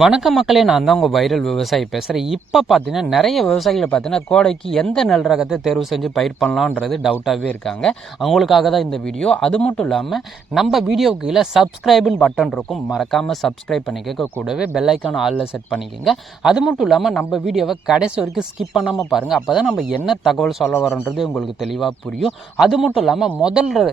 வணக்கம் மக்களே நான் தான் உங்கள் வைரல் விவசாயி பேசுகிறேன் இப்போ பார்த்தீங்கன்னா நிறைய விவசாயிகளை பார்த்தீங்கன்னா கோடைக்கு எந்த நெல் ரகத்தை தேர்வு செஞ்சு பயிர் பண்ணலான்றது டவுட்டாகவே இருக்காங்க. அவங்களுக்காக தான் இந்த வீடியோ. அது மட்டும் இல்லாமல் நம்ம வீடியோவுக்கு கீழே சப்ஸ்கிரைப்னு பட்டன் இருக்கும். மறக்காமல் சப்ஸ்கிரைப் பண்ணிக்க கூடவே பெல்லைக்கான ஆளில் செட் பண்ணிக்கோங்க. அது மட்டும் இல்லாமல் நம்ம வீடியோவை கடைசி வரைக்கும் ஸ்கிப் பண்ணாமல் பாருங்கள் அப்போ தான் நம்ம என்ன தகவல் சொல்ல வரோன்றது உங்களுக்கு தெளிவாக புரியும். அது மட்டும் இல்லாமல் முதல்ல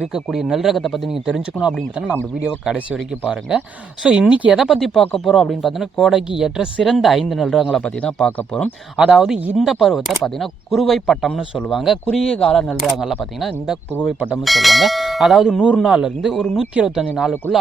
இருக்கக்கூடிய நெல் ரகத்தை பற்றி நீங்கள் தெரிஞ்சுக்கணும் அப்படின்னு பார்த்தீங்கன்னா நம்ம வீடியோவை கடைசி வரைக்கும் பாருங்கள் ஸோ இன்றைக்கி எதை பற்றி பார்க்க போகிறோம் அப்படின்னு பார்த்தீங்கன்னா கோடைக்கு ஏற்ற சிறந்த ஐந்து நெல் பற்றி தான் பார்க்க போகிறோம் அதாவது இந்த பருவத்தை பார்த்தீங்கன்னா குறுவை பட்டம்னு சொல்லுவாங்க. குறுகிய கால நெல் பார்த்தீங்கன்னா இந்த குறுவை பட்டம்னு சொல்லுவாங்க. அதாவது நூறு நாள்லேருந்து ஒரு நூற்றி இருபத்தஞ்சு நாளுக்குள்ளே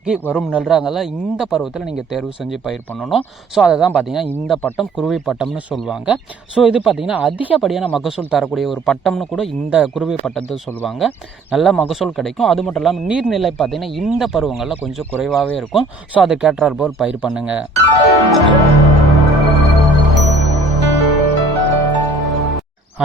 நோக்கி வரும் நெல் இந்த பருவத்தில் நீங்கள் தேர்வு செஞ்சு பயிர் பண்ணணும். ஸோ அதை தான் பார்த்தீங்கன்னா இந்த பட்டம் குருவி பட்டம்னு சொல்லுவாங்க. ஸோ இது பார்த்தீங்கன்னா அதிகப்படியான மகசூல் தரக்கூடிய ஒரு பட்டம்னு கூட இந்த குருவி பட்டத்தை சொல்லுவாங்க. நல்ல மகசூல் கிடைக்கும். அது மட்டும் இல்லாமல் நீர்நிலை பார்த்தீங்கன்னா இந்த பருவங்களில் கொஞ்சம் குறைவாகவே இருக்கும். ஸோ அதுக்கேற்றாற் போல் பயிர் பண்ணுங்கள்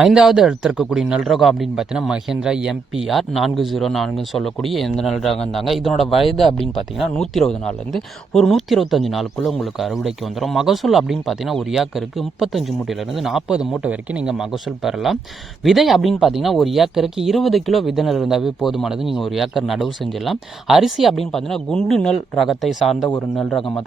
ஐந்தாவது இடத்துல இருக்கக்கூடிய நல்ரகம் அப்படின்னு பார்த்தீங்கன்னா மஹேந்திரா எம்பிஆர் நான்கு ஜீரோ நான்குன்னு சொல்லக்கூடிய எந்த நல்ரகம் தாங்க. இதனோட வயது அப்படின்னு பார்த்தீங்கன்னா நூற்றி இருபது நாள்லேருந்து ஒரு நூற்றி இருபத்தஞ்சு நாளுக்குள்ளே உங்களுக்கு அறுவடைக்கு வந்துடும் மகசூல் அப்படின்னு பார்த்தீங்கன்னா ஒரு ஏக்கருக்கு முப்பத்தஞ்சு மூட்டையிலேருந்து நாற்பது மூட்டை வரைக்கும் நீங்கள் மகசூல் பெறலாம். விதை அப்படின்னு பார்த்தீங்கன்னா ஒரு ஏக்கருக்கு இருபது கிலோ விதை நெல் இருந்தாவே போதுமானது. நீங்கள் ஒரு ஏக்கர் நடவு செஞ்சிடலாம். அரிசி அப்படின்னு பார்த்தீங்கன்னா குண்டு நெல் ரகத்தை சார்ந்த ஒரு நெல் ரகமாக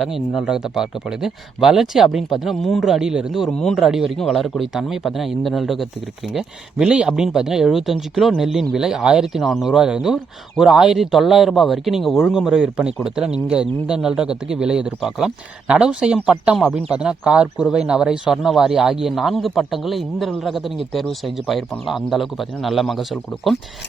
தாங்க இந்த நெல் ரகத்தை பார்க்கப்படுது. வளர்ச்சி அப்படின்னு பார்த்தீங்கன்னா மூன்று அடியிலிருந்து ஒரு மூன்று அடி வரைக்கும் வளரக்கூடிய தன்மை பார்த்தீங்கன்னா இந்த நெல் ரகத்துக்கு இருக்குங்க விலை அப்படின்னு பார்த்தீங்கன்னா எழுபத்தஞ்சு கிலோ நெல்லின் விலை ஆயிரத்தி நானூறுரூவாயிலேருந்து ஒரு ஒரு ஆயிரத்தி தொள்ளாயிரம் ரூபாய் வரைக்கும் நீங்கள் ஒழுங்குமுறை விற்பனை கொடுத்துல நீங்கள் இந்த நல்லரகத்துக்கு விலை எதிர்பார்க்கலாம். நடவு செய்யும் பட்டம் அப்படின்னு பார்த்தீங்கன்னா கார் குருவை நவரை சொர்ணவாரி ஆகிய நான்கு பட்டங்களை இந்த நல்லரகத்தை நீங்கள் தேர்வு செஞ்சு பயிர் பண்ணலாம். அந்த அளவுக்கு பார்த்தீங்கன்னா நல்ல மகசூல் கொடுக்கும்.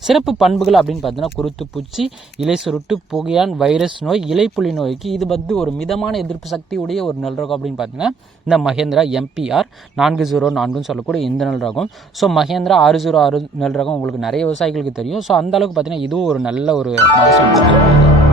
சிறப்பு பண்புகள் அப்படின்னு பார்த்தீங்கன்னா குருத்து பூச்சி இலை சுருட்டு புகையான் வைரஸ் நோய் இலைப்புலி நோய்க்கு இது வந்து ஒரு மிதமான எதிர்ப்பு சக்தி உடைய ஒரு நெல் ரகம் அப்படின்னு பார்த்தீங்கன்னா இந்த மகேந்திரா எம்பிஆர் நான்கு ஜீரோ நான்குன்னு சொல்லக்கூடிய இந்த நெல் ரகம் ஸோ மகேந்திரா ஆறு ஜீரோ ஆறு நெல் ரகம் உங்களுக்கு நிறைய விவசாயிகளுக்கு தெரியும். ஸோ அந்த அளவுக்கு பார்த்தீங்கன்னா இதுவும் ஒரு நல்ல ஒரு மகசூல்.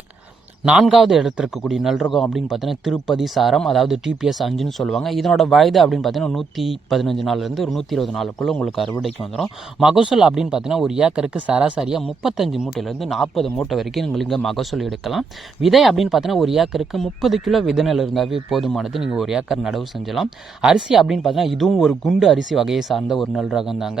நான்காவது இடத்துல இருக்கக்கூடிய நல்ரகம் அப்படின்னு பார்த்தீங்கன்னா திருப்பதி சாரம் அதாவது டிபிஎஸ் அஞ்சுன்னு சொல்லுவாங்க. இதனோட வயது அப்படின்னு பார்த்தீங்கன்னா நூற்றி பதினஞ்சு நாள்லேருந்து ஒரு நூற்றி இருபது நாளுக்குள்ளே உங்களுக்கு அறுவடைக்கு வந்துடும் மகசூல் அப்படின்னு பார்த்தீங்கன்னா ஒரு ஏக்கருக்கு சராசரியாக முப்பத்தஞ்சு மூட்டையிலேருந்து நாற்பது மூட்டை வரைக்கும் நீங்கள் இங்கே மகசூல் எடுக்கலாம். விதை அப்படின்னு பார்த்தீங்கன்னா ஒரு ஏக்கருக்கு முப்பது கிலோ விதை நெல் இருந்தாவே போதுமானது. நீங்கள் ஒரு ஏக்கர் நடவு செஞ்சலாம். அரிசி அப்படின்னு பார்த்தீங்கன்னா இதுவும் ஒரு குண்டு அரிசி வகையை சார்ந்த ஒரு நெல் ரகம் தாங்க.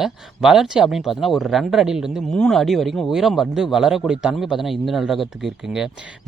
வளர்ச்சி அப்படின்னு பார்த்தீங்கன்னா ஒரு ரெண்டரை அடியிலிருந்து மூணு அடி வரைக்கும் உயரம் வந்து வளரக்கூடிய தன்மை பார்த்தீங்கன்னா இந்த நெல் ரகத்துக்கு இருக்குங்க.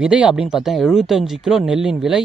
விதை அப்படின்னு பார்த்தா எழுபத்தஞ்சு கிலோ நெல்லின் விலை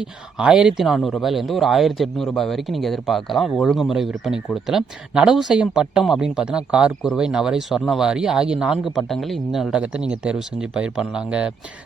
ஆயிரத்தி நானூறுரூபாயிலேருந்து ஒரு ஆயிரத்தி எட்நூறுபாய் வரைக்கும் நீங்கள் எதிர்பார்க்கலாம். ஒழுங்குமுறை விற்பனை கூடத்தில். நடவு செய்யும் பட்டம் அப்படின்னு பார்த்தீங்கன்னா கார் நவரை சொர்ணவாரி ஆகிய நான்கு பட்டங்களை இந்த நெல் ரகத்தை நீங்கள் தேர்வு செஞ்சு பயிர் பண்ணலாங்க.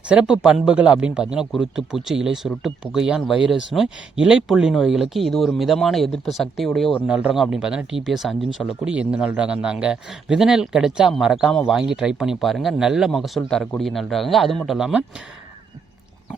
சிறப்பு பண்புகள் அப்படின்னு பார்த்தீங்கன்னா குருத்து பூச்சி இலை சுருட்டு புகையான் வைரஸ் நோய் இலைப்புள்ளி நோய்களுக்கு இது ஒரு மிதமான எதிர்ப்பு சக்தியுடைய ஒரு நல்ரகம் அப்படின்னு பார்த்தீங்கன்னா டிபிஎஸ் அஞ்சுன்னு சொல்லக்கூடிய இந்த நெல் தாங்க. விதநெல் கிடைச்சா மறக்காமல் வாங்கி ட்ரை பண்ணி பாருங்கள் நல்ல மகசூல் தரக்கூடிய நெல் அது மட்டும் இல்லாமல்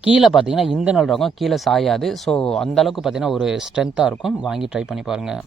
கீழே பார்த்தீங்கன்னா இந்த நாள் ரகம் கீழே சாயாது. ஸோ அந்தளவுக்கு பார்த்தீங்கன்னா ஒரு ஸ்ட்ரென்த்தாக இருக்கும். வாங்கி ட்ரை பண்ணி பாருங்கள்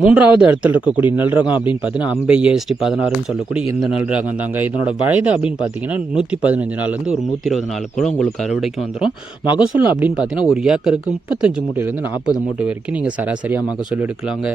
மூன்றாவது இடத்துல இருக்கக்கூடிய நெல் ரகம் அப்படின்னு பார்த்தீங்கன்னா அம்பை ஏஎஸ்டி பதினாறுன்னு சொல்லக்கூடிய இந்த நல்ரகம் தாங்க. இதனோட வயது அப்படின்னு பார்த்தீங்கன்னா நூற்றி பதினஞ்சு நாள்லேருந்து ஒரு நூற்றி இருபது நாளுக்குள்ள உங்களுக்கு அறுவடைக்கு வந்துடும் மகசூல் அப்படின்னு பார்த்தீங்கன்னா ஒரு ஏக்கருக்கு முப்பத்தஞ்சு மூட்டையிலேருந்து நாற்பது மூட்டை வரைக்கும் நீங்கள் சராசரியாக மகசூல் எடுக்கலாங்க.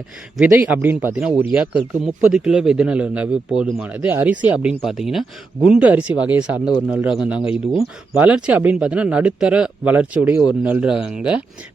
விதை அப்படின்னு பார்த்தீங்கன்னா ஒரு ஏக்கருக்கு முப்பது கிலோ விதை நெல் இருந்தாவே போதுமானது. அரிசி அப்படின்னு பார்த்தீங்கன்னா குண்டு அரிசி வகையை சார்ந்த ஒரு நெல் ரகம் தாங்க இதுவும். வளர்ச்சி அப்படின்னு பார்த்தீங்கன்னா நடுத்தர வளர்ச்சியுடைய ஒரு நெல் ரகங்க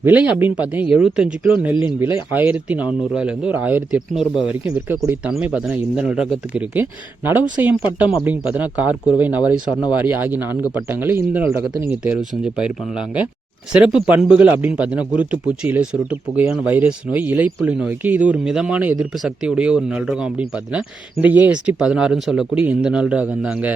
விலை அப்படின்னு பார்த்தீங்கன்னா எழுபத்தஞ்சு கிலோ நெல்லின் விலை ஆயிரத்தி நானூறுரூவாயிலேருந்து ஒரு ஆயிரத்தி எட்நூறுபா வரைக்கும் விற்கக்கூடிய தன்மை பார்த்தீங்கன்னா இந்த நிலரகத்துக்கு இருக்குது நடவு செய்யும் பட்டம் அப்படின்னு பார்த்தீங்கன்னா கார் குருவை நவரை சொர்ணவாரி ஆகிய நான்கு பட்டங்களை இந்த நிலரகத்தை நீங்கள் தேர்வு செஞ்சு பயிர் பண்ணலாங்க. சிறப்பு பண்புகள் அப்படின்னு பார்த்தீங்கன்னா குருத்து பூச்சி இலை சுருட்டு புகையான வைரஸ் நோய் இலைப்புள்ளி நோய்க்கு இது ஒரு மிதமான எதிர்ப்பு சக்தியுடைய ஒரு நல்ரகம் அப்படின்னு பார்த்தீங்கன்னா இந்த ஏஎஸ்டி பதினாறுன்னு சொல்லக்கூடிய இந்த நல்ரகம் தாங்க.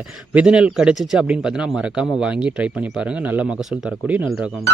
விதிநெல் கிடைச்சிச்சு அப்படின்னு பார்த்தீங்கன்னா மறக்காமல் வாங்கி ட்ரை பண்ணி பாருங்கள் நல்ல மகசூல் தரக்கூடிய நல்ரகம்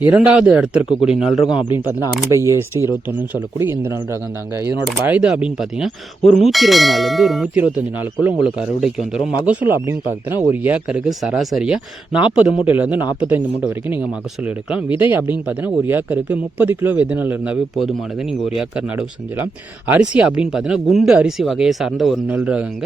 இரண்டாவது இடத்திற்கக்கூடிய இருக்கக்கூடிய நல் ரகம் அப்படின்னு பார்த்தீங்கன்னா அம்பை ஏஎஸ்டி இருபத்தொன்னு சொல்லக்கூடிய இந்த நல் ரகம் தாங்க. இதனோட வயது அப்படின்னு பார்த்தீங்கன்னா ஒரு நூற்றி இருபது நாள்லேருந்து ஒரு நூற்றி இருபத்தஞ்சு நாளுக்குள்ள உங்களுக்கு அறுவடைக்கு வந்துடும் மகசூல் அப்படின்னு பார்த்தீங்கன்னா ஒரு ஏக்கருக்கு சராசரியாக நாற்பது மூட்டையிலேருந்து நாற்பத்தைந்து மூட்டை வரைக்கும் நீங்கள் மகசூல் எடுக்கலாம். விதை அப்படின்னு பார்த்தீங்கன்னா ஒரு ஏக்கருக்கு முப்பது கிலோ விதைநெல் இருந்தாவே போதுமானது. நீங்கள் ஒரு ஏக்கர் நடவு செஞ்சலாம். அரிசி அப்படின்னு பார்த்தீங்கன்னா குண்டு அரிசி வகையை சார்ந்த ஒரு நெல் ரகங்க.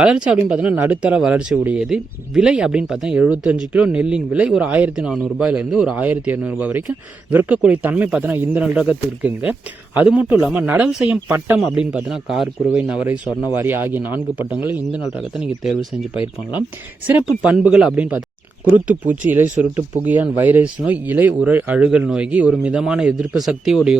வளர்ச்சி அப்படின்னு பார்த்தீங்கன்னா நடுத்தர வளர்ச்சி உடையது. விலை அப்படின்னு பார்த்தீங்கன்னா எழுபத்தஞ்சு கிலோ நெல்லின் விலை ஒரு ஆயிரத்தி நானூறுபாயிலேருந்து ஒரு ஆயிரத்தி ஐநூறுரூபா வரைக்கும் விற்கக்கூடிய தன்மை பார்த்தீங்கன்னா இந்த நல் இருக்குங்க. அது மட்டும் இல்லாமல் நடவு செய்யும் பட்டம் அப்படின்னு பார்த்தீங்கன்னா கார் குருவை நவரை சொர்ணவாரி ஆகிய நான்கு பட்டங்களும் இந்த நல் ரகத்தை நீங்கள் தேர்வு செஞ்சு பயிர் பண்ணலாம். சிறப்பு பண்புகள் அப்படின்னு பார்த்து குருத்து பூச்சி இலை சுருட்டு புகையான் வைரஸ் நோய் இலை உர அழுகல் நோய்க்கு ஒரு மிதமான எதிர்ப்பு சக்தியுடைய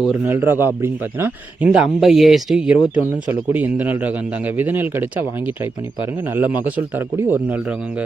ஒரு நல் ரகம் அப்படின்னு பார்த்தீங்கன்னா இந்த அம்பை ஏஎஸ்டி இருபத்தி ஒன்றுன்னு சொல்லக்கூடிய இந்த நல் ரகம் தாங்க விதநெல் கிடைச்சா வாங்கி ட்ரை பண்ணி பாருங்க. நல்ல மகசூல் தரக்கூடிய ஒரு நல் ரகங்க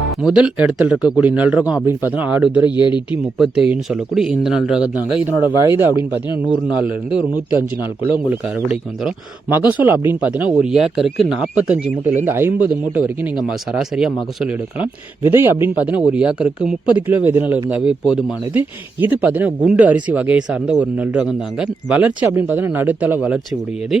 முதல் இடத்துல இருக்கக்கூடிய நல் ரகம் அப்படின்னு பார்த்தீங்கன்னா ஆடுதுறை ஏடிடி முப்பத்தேழுன்னு சொல்லக்கூடிய இந்த நல் ரகம் தாங்க. இதனோட வயது அப்படின்னு பார்த்தீங்கன்னா நூறு நாள்லேருந்து ஒரு நூற்றி அஞ்சு நாளுக்குள்ளே உங்களுக்கு அறுவடைக்கு வந்துடும் மகசூல் அப்படின்னு பார்த்தீங்கன்னா ஒரு ஏக்கருக்கு நாற்பத்தஞ்சு மூட்டையிலேருந்து ஐம்பது மூட்டை வரைக்கும் நீங்கள் ம சராசரியாக மகசூல் எடுக்கலாம். விதை அப்படின்னு பார்த்தீங்கன்னா ஒரு ஏக்கருக்கு முப்பது கிலோ விதைநெல் இருந்தாவே போதுமானது. இது பார்த்தீங்கன்னா குண்டு அரிசி வகையை சார்ந்த ஒரு நெல் ரகம் தாங்க. வளர்ச்சி அப்படின்னு பார்த்தீங்கன்னா நடுத்தள வளர்ச்சி உடையது.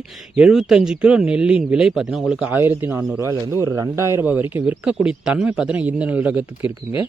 எழுபத்தஞ்சு கிலோ நெல்லின் விலை பார்த்தீங்கன்னா உங்களுக்கு ஆயிரத்தி நானூறுரூவாயிலேருந்து ஒரு ரெண்டாயிரம் ரூபாய் வரைக்கும் விற்கக்கூடிய தன்மை பார்த்தீங்கன்னா இந்த நெல் ரகத்துக்கு இருக்குங்க.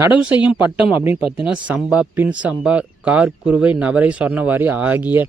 நடவு செய்யும் பட்டம் அப்படின்னு பார்த்தீங்கன்னா சம்பா பின் சம்பா கார் குருவை நவரை சொர்ணவாரி ஆகிய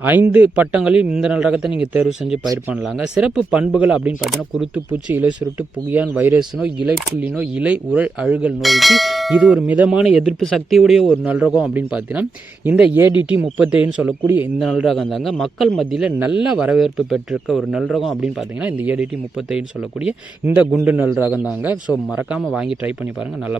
ஐந்து பட்டங்களையும் இந்த நல் ரகத்தை நீங்கள் தேர்வு செஞ்சு பயிர் பண்ணலாங்க. சிறப்பு பண்புகள் அப்படின்னு பார்த்தீங்கன்னா குருத்து பூச்சி இலை சுருட்டு புகியான் வைரஸ் நோய் இலை புள்ளி நோய் இலை உரல் அழுகல் நோய்க்கு இது ஒரு மிதமான எதிர்ப்பு சக்தியுடைய ஒரு நல் ரகம் அப்படின்னு பார்த்தீங்கன்னா இந்த ஏடிடி முப்பத்தேழுன்னு சொல்லக்கூடிய இந்த நல் ரகம் தாங்க. மக்கள் மத்தியில் நல்ல வரவேற்பு பெற்றிருக்க ஒரு நல் ரகம் அப்படின்னு பார்த்தீங்கன்னா இந்த ஏடிடி முப்பத்தேழுன்னு சொல்லக்கூடிய இந்த குண்டு நல் ரகம் தாங்க. ஸோ மறக்காமல் வாங்கி ட்ரை பண்ணி பாருங்கள் நல்ல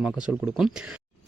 மகசூல் கொடுக்கும்.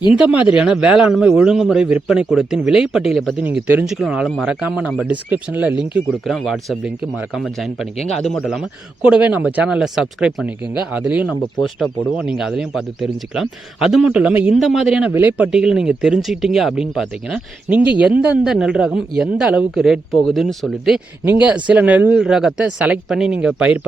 இந்த மாதிரியான வேளாண்மை ஒழுங்குமுறை விற்பனை கூடத்தின் விலைப்பட்டியலை பற்றி நீங்கள் தெரிஞ்சுக்கணும்னாலும் மறக்காமல் நம்ம டிஸ்கிரிப்ஷனில் லிங்க் கொடுக்குறேன். வாட்ஸ்அப் லிங்க் மறக்காமல் ஜாயின் பண்ணிக்கோங்க. அது மட்டும் இல்லாமல் கூடவே நம்ம சேனலில் சப்ஸ்கிரைப் பண்ணிக்கோங்க. அதுலேயும் நம்ம போஸ்ட்டாக போடுவோம். நீங்கள் அதுலேயும் பார்த்து தெரிஞ்சுக்கலாம். அது மட்டும் இல்லாமல் இந்த மாதிரியான விலைப்பட்டியலை நீங்கள் தெரிஞ்சுக்கிட்டீங்க அப்படின்னு பார்த்தீங்கன்னா நீங்கள் எந்தெந்த நெல் ரகம் எந்த அளவுக்கு ரேட் போகுதுன்னு சொல்லிட்டு நீங்கள் சில நெல் ரகத்தை செலக்ட் பண்ணி நீங்கள் பயிர்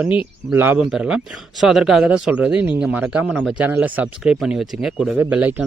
பண்ணி லாபம் பெறலாம். ஸோ அதற்காக தான் சொல்கிறது நீங்கள் மறக்காமல் நம்ம சேனலில் சப்ஸ்கிரைப் பண்ணி வச்சுங்க. கூடவே பெல்லைக்கான்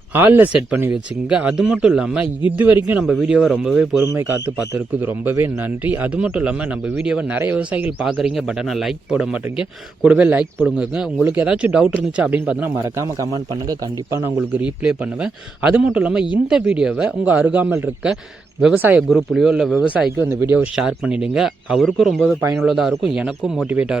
ஆளில் செட் பண்ணி வச்சுக்கோங்க. அது மட்டும் இல்லாமல் இது வரைக்கும் நம்ம வீடியோவை ரொம்பவே பொறுமை காத்து பார்த்துருக்குது. ரொம்பவே நன்றி. அது மட்டும் இல்லாமல் நம்ம வீடியோவை நிறைய விவசாயிகள் பார்க்குறீங்க பட் ஆனால் லைக் போட மாட்டேங்க. கூடவே லைக் போடுங்க உங்களுக்கு ஏதாச்சும் டவுட் இருந்துச்சு அப்படின்னு பார்த்தீங்கன்னா மறக்காமல் கமெண்ட் பண்ணுங்கள் கண்டிப்பாக நான் உங்களுக்கு ரீப்ளே பண்ணுவேன். அது மட்டும் இல்லாமல் இந்த வீடியோவை உங்கள் அருகாமல் இருக்க விவசாய குரூப்லேயோ இல்லை விவசாயிக்கோ அந்த வீடியோவை ஷேர் பண்ணிவிடுங்க அவருக்கும் ரொம்பவே பயனுள்ளதாக இருக்கும். எனக்கும் மோட்டிவேட்டாக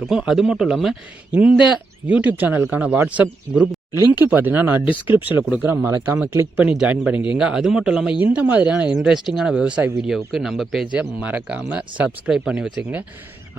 இருக்கும். அது மட்டும் இல்லாமல் இந்த யூடியூப் சேனலுக்கான வாட்ஸ்அப் குரூப் லிங்க் பார்த்தீங்கன்னா நான் டிஸ்கிரிப்ஷனில் கொடுக்குறேன். மறக்காமல் கிளிக் பண்ணி ஜாயின் பண்ணிக்கோங்க. அது மட்டும் இல்லாமல் இந்த மாதிரியான இன்ட்ரெஸ்டிங்கான விவசாய வீடியோவுக்கு நம்ம பேஜை மறக்காமல் சப்ஸ்கிரைப் பண்ணி வச்சுக்கோங்க.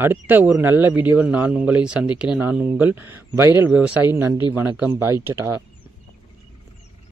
அடுத்த ஒரு நல்ல வீடியோவில் நான் உங்களை சந்திக்கிறேன். நான் உங்கள் வைரல் விவசாயி. நன்றி வணக்கம். பாய் டட்டா